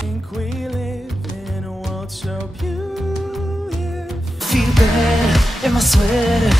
think we live in a world so beautiful. Feel bad in my sweater.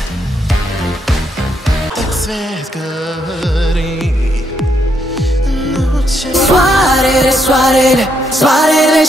Так свет горит. Noche. Suárez, Suárez, Suárez, Suárez,